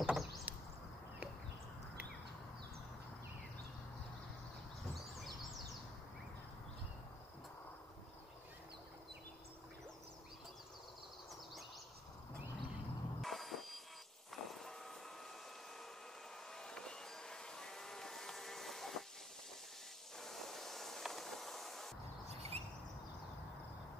Okay, I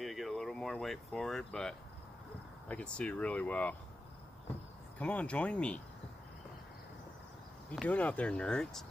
need to get a little more weight forward, but I can see really well. Come on, join me. What are you doing out there, nerds?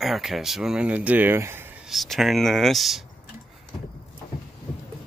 Okay, so what I'm gonna do is turn this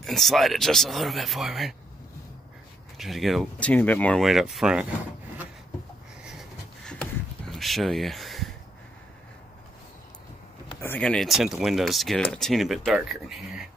and slide it just a little bit forward. Try to get a teeny bit more weight up front. I'll show you. I think I need to tint the windows to get it a teeny bit darker in here.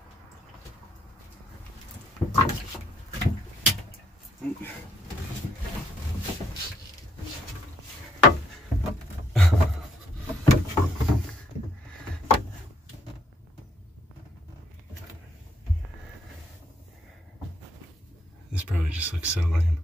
This probably just looks so lame.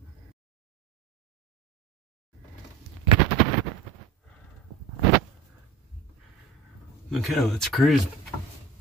Okay, let's cruise.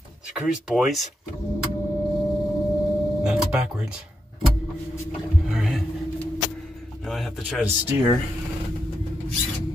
Let's cruise, boys. That's backwards. Alright. Now I have to try to steer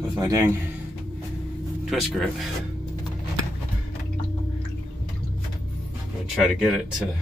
with my dang twist grip. I'm gonna try to get it to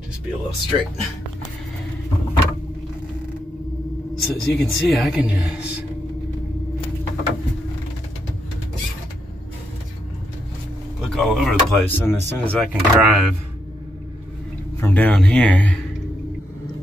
just be a little straight. So as you can see, I can just look all over the place and as soon as I can drive from down here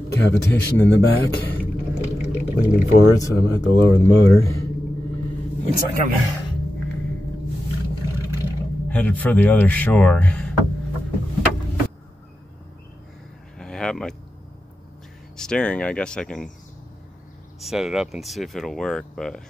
cavitation in the back. Leaning forward so I'm at to lower the motor. Looks like I'm headed for the other shore. I have my steering. I guess I can set it up and see if it'll work but it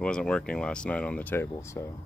wasn't working last night on the table so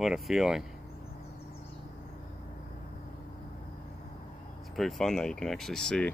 what a feeling. It's pretty fun though, you can actually see.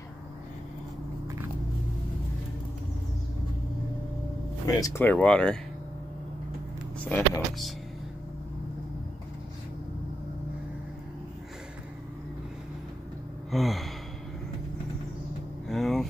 I mean, it's clear water, so that helps. How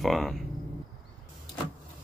fun.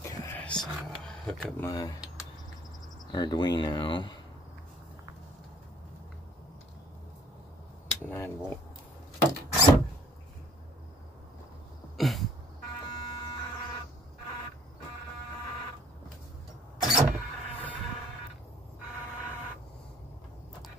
Okay, so hook up my Arduino. 9 volt.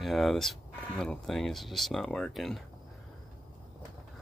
yeah, this little thing is just not working.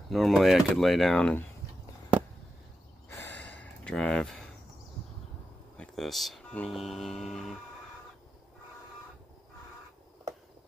Normally I could lay down and drive like this.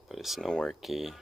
But it's no key.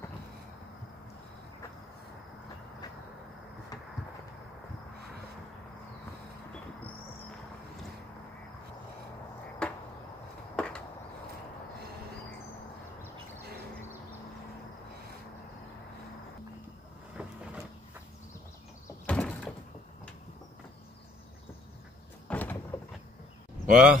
Well,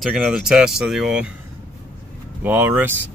took another test of the old walrus.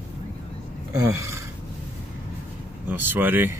Ugh. A little sweaty.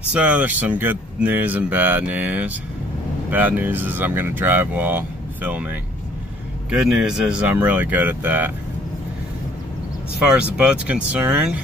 So there's some good news and bad news. Bad news is I'm gonna drive while filming. Good news is I'm really good at that. As far as the boat's concerned,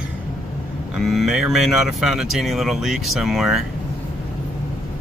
I may or may not have found a teeny little leak somewhere,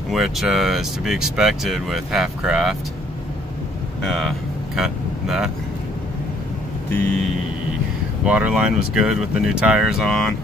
which uh, is to be expected with half craft. Uh, cut that. The water line was good with the new tires on.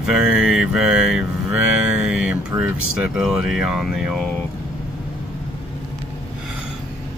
Very, very, very improved stability on the old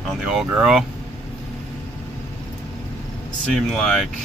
on the old girl. Seemed like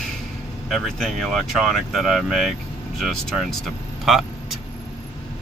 everything electronic that I make just turns to pot.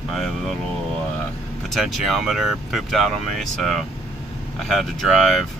My little uh, potentiometer pooped out on me, so I had to drive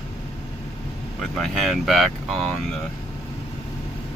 with my hand back on the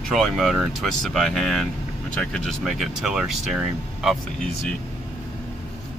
trolling motor and twist it by hand, which I could just make it tiller steering off the easy,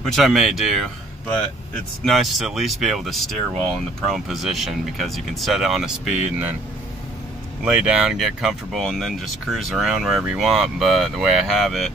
which I may do. But it's nice to at least be able to steer while in the prone position because you can set it on a speed and then lay down and get comfortable and then just cruise around wherever you want. But the way I have it,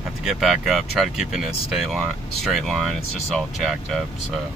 I have to get back up, try to keep it in a straight line. Straight line. It's just all jacked up. So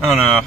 I don't know.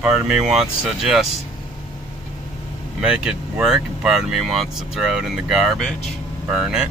Part of me wants to just make it work, and part of me wants to throw it in the garbage, burn it.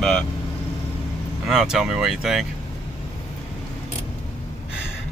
But I don't know. Tell me what you think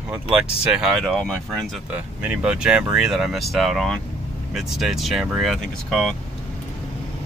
I would like to say hi to all my friends at the mini boat jamboree that I missed out on. Mid States Jamboree, I think it's called.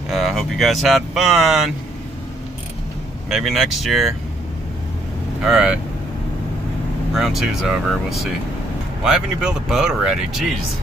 I uh, hope you guys had fun. Maybe next year. Alright. Round two's over. We'll see. Why haven't you built a boat already? Jeez.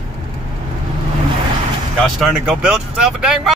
Gosh darn it, go build yourself a dang boat!